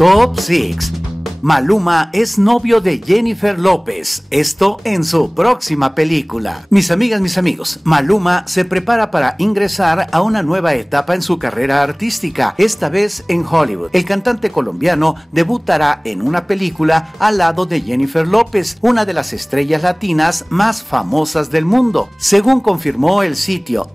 Top 6 Maluma es novio de Jennifer López, esto en su próxima película. Mis amigas, mis amigos, Maluma se prepara para ingresar a una nueva etapa en su carrera artística, esta vez en Hollywood. El cantante colombiano debutará en una película al lado de Jennifer López, una de las estrellas latinas más famosas del mundo. Según confirmó el sitio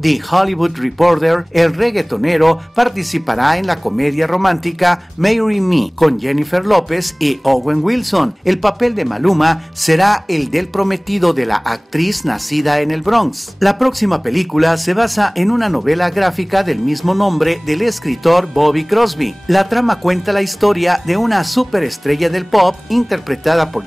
The Hollywood Reporter, el reggaetonero participará en la comedia romántica Marry Me con Jennifer López y Owen Wilson. El papel de Maluma será el del prometido de la actriz nacida en el Bronx. La próxima película se basa en una novela gráfica del mismo nombre del escritor Bobby Crosby. La trama cuenta la historia de una superestrella del pop interpretada por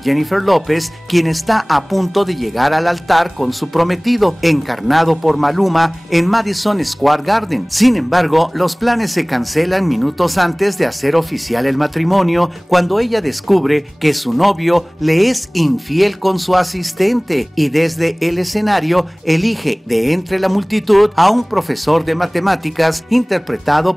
Jennifer López, quien está a punto de llegar al altar con su prometido, encarnado por Maluma en Madison Square Garden. Sin embargo, los planes se cancelan minutos antes de hacer oficial el matrimonio cuando ella descubre que su novio le es infiel con su asistente y desde el escenario elige de entre la multitud a un profesor de matemáticas interpretado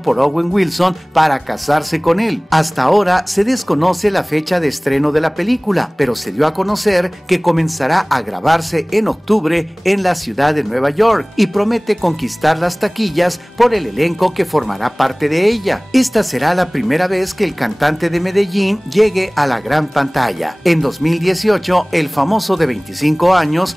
por Owen Wilson para casarse con él. Hasta ahora se desconoce la fecha de estreno de la película, pero se dio a conocer que comenzará a grabarse en octubre en la ciudad de Nueva York y promete conquistar las taquillas por el elenco que formará parte de ella. Esta será la primera vez que el cantante de Medellín llegue a la gran pantalla. En 2018, el famoso de 25 años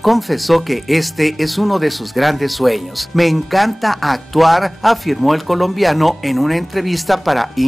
confesó que este es uno de sus grandes sueños. Me encanta actuar, afirmó el colombiano en una entrevista para E!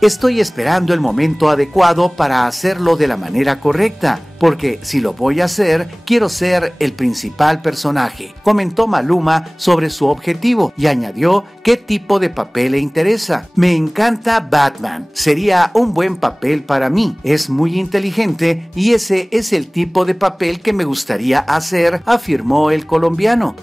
Estoy esperando el momento adecuado para hacerlo de la manera correcta porque si lo voy a hacer, quiero ser el principal personaje, comentó Maluma sobre su objetivo y añadió qué tipo de papel le interesa. Me encanta Batman, sería un buen papel para mí, es muy inteligente y ese es el tipo de papel que me gustaría hacer, afirmó el colombiano.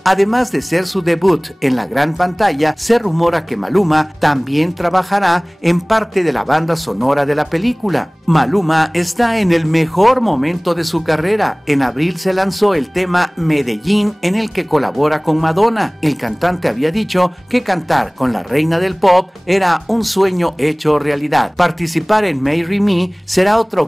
Además de ser su debut en la gran pantalla, se rumora que Maluma también trabajará en parte de la banda sonora de la película. Maluma está en el mejor momento de su carrera. En abril se lanzó el tema Medellín en el que colabora con Madonna. El cantante había dicho que cantar con la reina del pop era un sueño hecho realidad. Participar en Marry Me será otro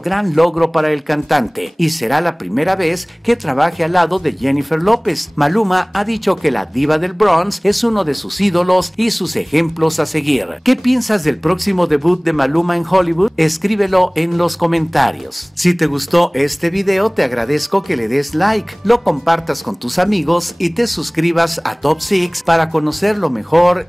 gran logro para el cantante y será la primera vez que trabaje al lado de Jennifer López. Maluma ha dicho que la diva del Bronx es uno de sus ídolos y sus ejemplos a seguir. ¿Qué piensas del próximo debut de Maluma en Hollywood? Escríbelo en los comentarios. Si te gustó este video, te agradezco que le des like, lo compartas con tus amigos y te suscribas a Top 6 para conocer lo mejor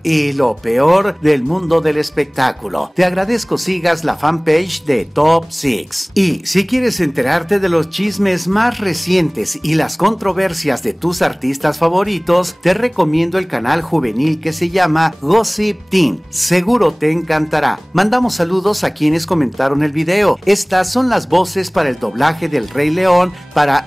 y lo peor del mundo del espectáculo. Te agradezco sigas la fanpage de Top 6. Y si quieres enterarte de los chismes más recientes y las controversias de tus artistas favoritos, te recomiendo el canal juvenil que se llama Gossip Teen. Seguro te encantará. Mandamos saludos a quienes comentaron el video. Estas son las voces para el doblaje del Rey León para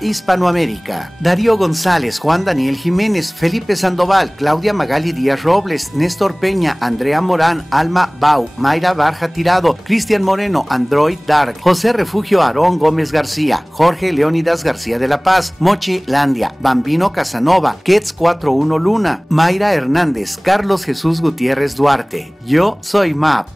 Hispanoamérica. Darío González, Juan Daniel Jiménez, Felipe Sandoval, Claudia Magali Díaz Robles, Néstor Peña, Andrea Morán, Alma Bau, Mayra Barja Tirado, Cristian Moreno, Android Dark, José Refugio Aarón Gómez García, Jorge Leónidas García de la Paz, Mochi Landia, Bambino Casanova, Kets 41 Luna, Mayra Hernández, Carlos Jesús Gutiérrez Duarte. Yo soy MAP,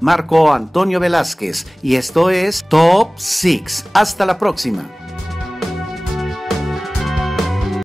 Marco Antonio Velázquez, y esto es Top 6. Hasta la próxima.